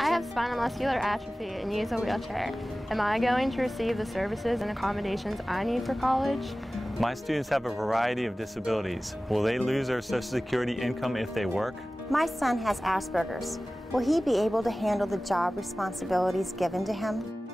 I have spinal muscular atrophy and use a wheelchair. Am I going to receive the services and accommodations I need for college? My students have a variety of disabilities. Will they lose their Social Security income if they work? My son has Asperger's. Will he be able to handle the job responsibilities given to him?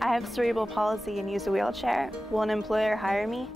I have cerebral palsy and use a wheelchair. Will an employer hire me?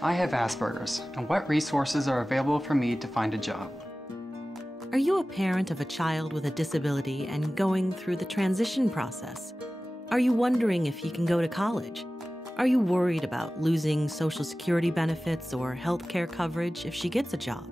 I have Asperger's, and what resources are available for me to find a job? Are you a parent of a child with a disability and going through the transition process? Are you wondering if he can go to college? Are you worried about losing Social Security benefits or health care coverage if she gets a job?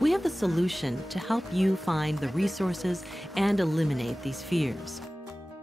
We have the solution to help you find the resources and eliminate these fears.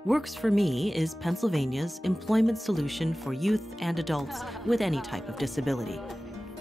Works for Me is Pennsylvania's employment solution for youth and adults with any type of disability.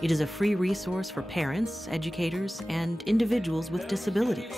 It is a free resource for parents, educators, and individuals with disabilities.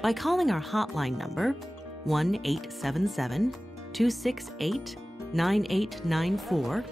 By calling our hotline number, 1 877 268 9894,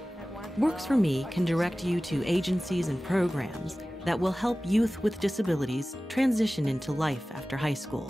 Works for Me can direct you to agencies and programs that will help youth with disabilities transition into life after high school,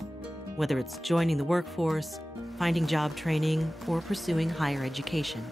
whether it's joining the workforce, finding job training, or pursuing higher education.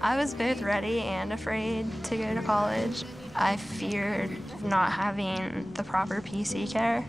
I was both ready and afraid to go to college. I feared not having the proper PC care,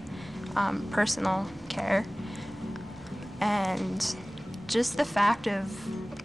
um, personal care, and just the fact of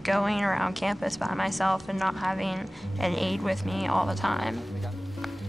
going around campus by myself and not having an aide with me all the time.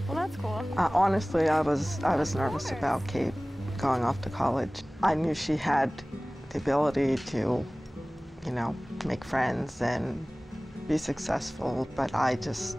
Well, that's cool. Uh, honestly, I was I was nervous about Kate going off to college. I knew she had the ability to, you know, make friends and be successful, but I just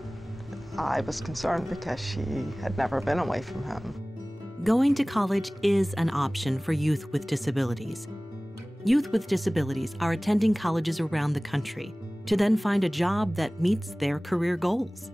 I was concerned because she had never been away from home. Going to college is an option for youth with disabilities. Youth with disabilities are attending colleges around the country to then find a job that meets their career goals.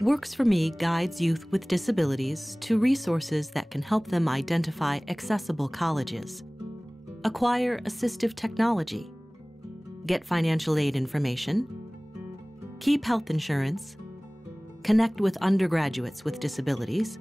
Works for Me guides youth with disabilities to resources that can help them identify accessible colleges, acquire assistive technology, get financial aid information, keep health insurance, connect with undergraduates with disabilities,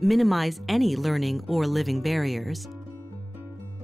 minimize any learning or living barriers,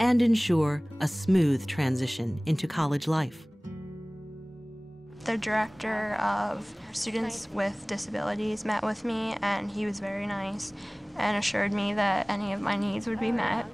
and ensure a smooth transition into college life. The director of students with disabilities met with me and he was very nice and assured me that any of my needs would be met.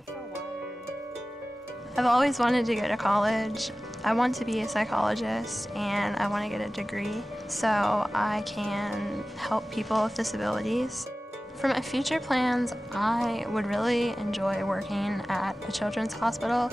I've always wanted to go to college. I want to be a psychologist and I want to get a degree so I can help people with disabilities. For my future plans, I would really enjoy working at a children's hospital.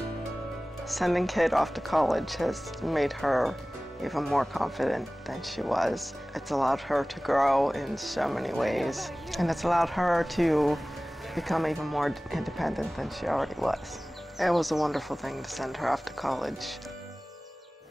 Sending Kate off to college has made her even more confident than she was. It's allowed her to grow in so many ways, and it's allowed her to become even more independent than she already was. It was a wonderful thing to send her off to college.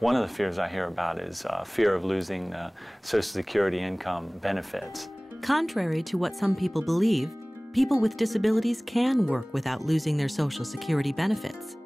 One of the fears I hear about is uh, fear of losing uh, Social Security income benefits. Contrary to what some people believe, people with disabilities can work without losing their Social Security benefits.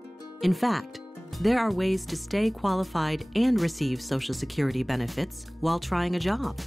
In fact, there are ways to stay qualified and receive Social Security benefits while trying a job,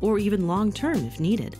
or even long term if needed.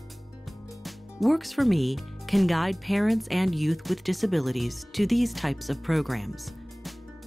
Works for Me can guide parents and youth with disabilities to these types of programs.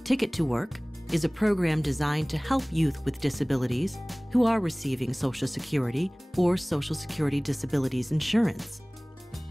Ticket to Work is a program designed to help youth with disabilities who are receiving Social Security or Social Security Disabilities Insurance.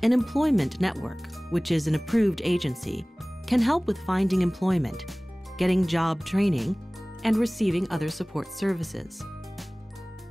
An employment network, which is an approved agency, can help with finding employment, getting job training, and receiving other support services.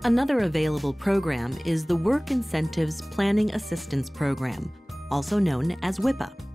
Another available program is the Work Incentives Planning Assistance Program, also known as WIPA.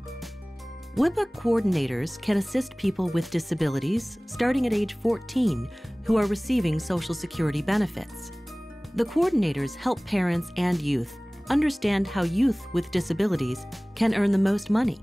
WIPA coordinators can assist people with disabilities starting at age 14 who are receiving Social Security benefits. The coordinators help parents and youth understand how youth with disabilities can earn the most money,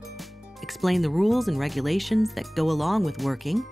explain the rules and regulations that go along with working,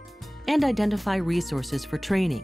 and identify resources for training,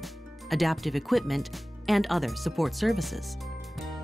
adaptive equipment, and other support services.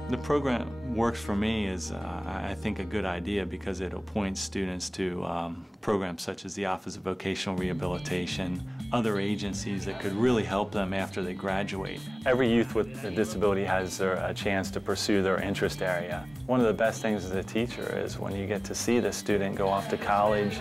The program works for me is, uh, I think, a good idea because it appoints students to um, programs such as the Office of Vocational Rehabilitation, other agencies that could really help them after they graduate. Every youth with a disability has their, a chance to pursue their interest area. One of the best things as a teacher is when you get to see the student go off to college,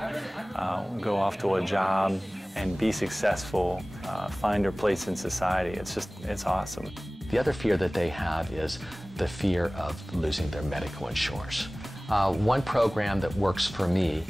uh, go off to a job, and be successful, uh, find their place in society. It's just, it's awesome. The other fear that they have is the fear of losing their medical insurance. Uh, one program that works for me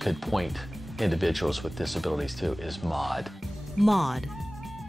could point individuals with disabilities to is MAWD. MAWD,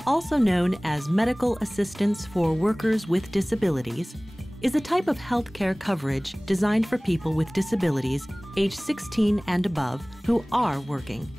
also known as Medical Assistance for Workers with Disabilities, is a type of healthcare coverage designed for people with disabilities age 16 and above who are working.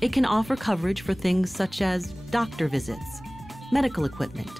It can offer coverage for things such as doctor visits, medical equipment,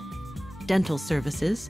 dental services,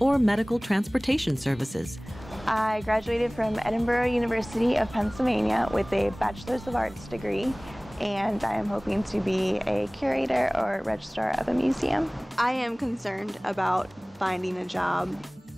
or medical transportation services. I graduated from Edinboro University of Pennsylvania with a Bachelor's of Arts degree and I am hoping to be a curator or registrar of a museum. I am concerned about finding a job.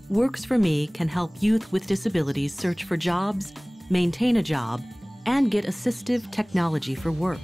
Works for Me can help youth with disabilities search for jobs, maintain a job, and get assistive technology for work.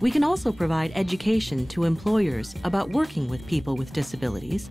We can also provide education to employers about working with people with disabilities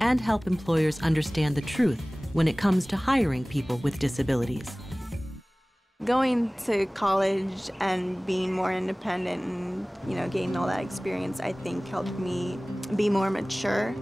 and help employers understand the truth when it comes to hiring people with disabilities. Going to college and being more independent and you know gaining all that experience I think helped me be more mature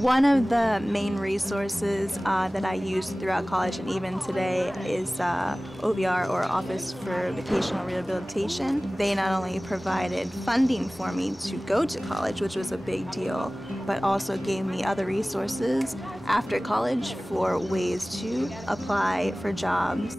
one of the main resources uh, that I use throughout college and even today is uh, OVR or Office for Vocational Rehabilitation. They not only provided funding for me to go to college, which was a big deal, but also gave me other resources after college for ways to apply for jobs.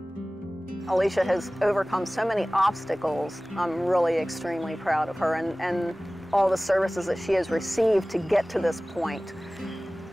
Alicia has overcome so many obstacles. I'm really extremely proud of her and, and all the services that she has received to get to this point.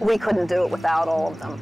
We couldn't do it without all of them.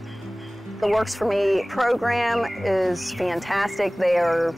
The Works For Me program is fantastic. They are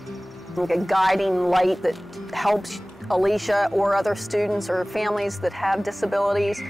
like a guiding light that helps Alicia or other students or families that have disabilities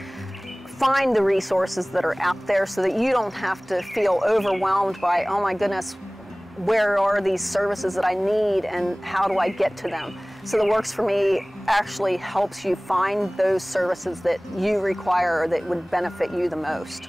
find the resources that are out there so that you don't have to feel overwhelmed by, oh my goodness, where are these services that I need and how do I get to them? So the Works For Me actually helps you find those services that you require or that would benefit you the most.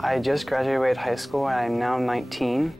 I just graduated high school and I'm now 19.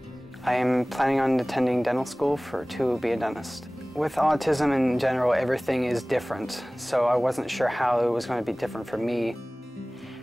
I am planning on attending dental school for to be a dentist. With autism in general, everything is different, so I wasn't sure how it was going to be different for me.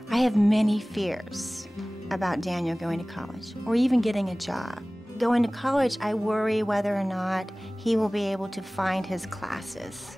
I have many fears about Daniel going to college or even getting a job going to college, I worry whether or not he will be able to find his classes,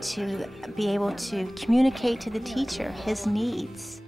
to be able to communicate to the teacher his needs.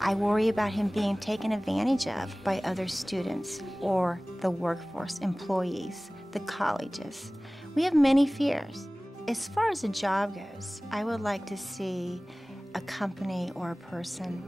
I worry about him being taken advantage of by other students or the workforce, employees, the colleges. We have many fears. As far as a job goes, I would like to see a company or a person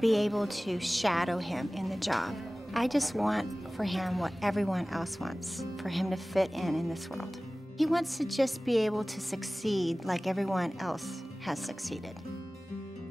be able to shadow him in the job. I just want for him what everyone else wants for him to fit in in this world. He wants to just be able to succeed like everyone else has succeeded.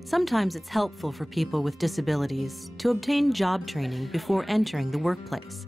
Sometimes it's helpful for people with disabilities to obtain job training before entering the workplace.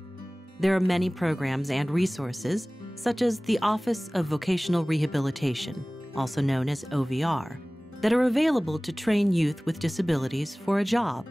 There are many programs and resources, such as the Office of Vocational Rehabilitation, also known as OVR, that are available to train youth with disabilities for a job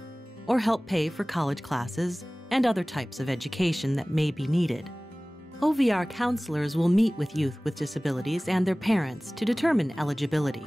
or help pay for college classes and other types of education that may be needed. OVR counselors will meet with youth with disabilities and their parents to determine eligibility.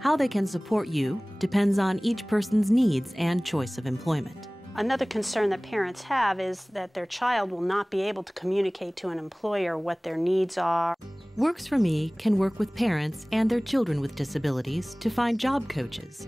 How they can support you depends on each person's needs and choice of employment. Another concern that parents have is that their child will not be able to communicate to an employer what their needs are. Works for Me can work with parents and their children with disabilities to find job coaches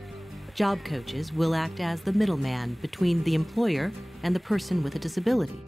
Job coaches will act as the middleman between the employer and the person with a disability,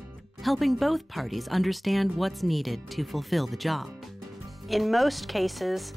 helping both parties understand what's needed to fulfill the job. In most cases,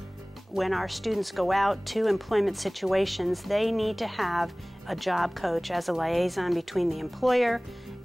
when our students go out to employment situations, they need to have a job coach as a liaison between the employer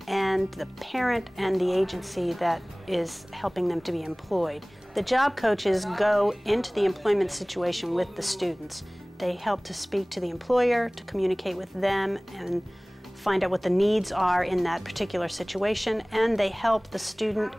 and the parent and the agency that is helping them to be employed. The job coaches go into the employment situation with the students. They help to speak to the employer, to communicate with them, and find out what the needs are in that particular situation, and they help the student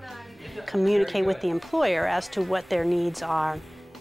communicate with the employer as to what their needs are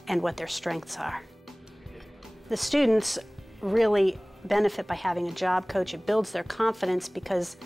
and what their strengths are. The students really benefit by having a job coach. It builds their confidence because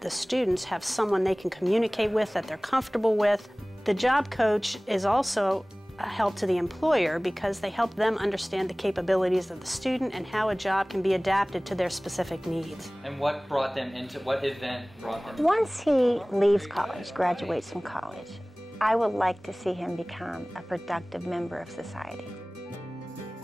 the students have someone they can communicate with that they're comfortable with. The job coach is also help to the employer because they help them understand the capabilities of the student and how a job can be adapted to their specific needs. And what brought them into, what event brought them? Once he leaves college, graduates from college, I would like to see him become a productive member of society.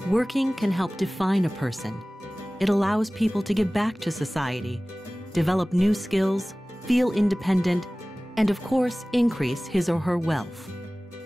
Working can help define a person. It allows people to give back to society, develop new skills, feel independent, and of course, increase his or her wealth.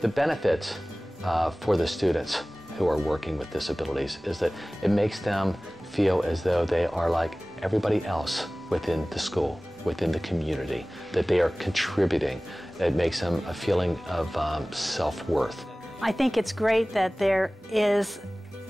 The benefits uh, for the students who are working with disabilities is that it makes them feel as though they are like everybody else within the school, within the community, that they are contributing. It makes them a feeling of um, self-worth. I think it's great that there is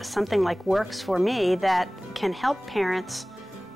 something like Works for Me that can help parents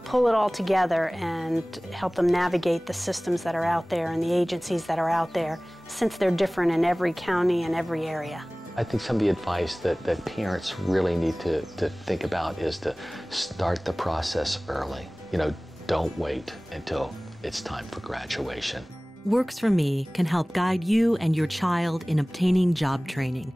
pull it all together and help them navigate the systems that are out there and the agencies that are out there since they're different in every county and every area. I think some of the advice that, that parents really need to, to think about is to start the process early. You know, don't wait until it's time for graduation. Works for Me can help guide you and your child in obtaining job training,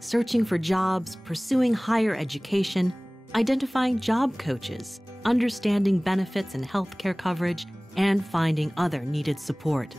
searching for jobs, pursuing higher education, identifying job coaches, understanding benefits and healthcare coverage, and finding other needed support.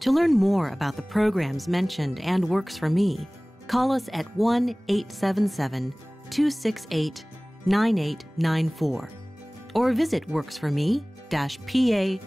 To learn more about the programs mentioned and Works for Me, call us at 1 877 268 9894 or visit worksforme pa.org.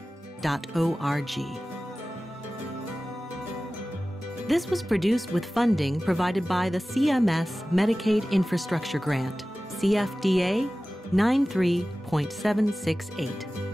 This was produced with funding provided by the CMS Medicaid Infrastructure Grant, CFDA 93.768.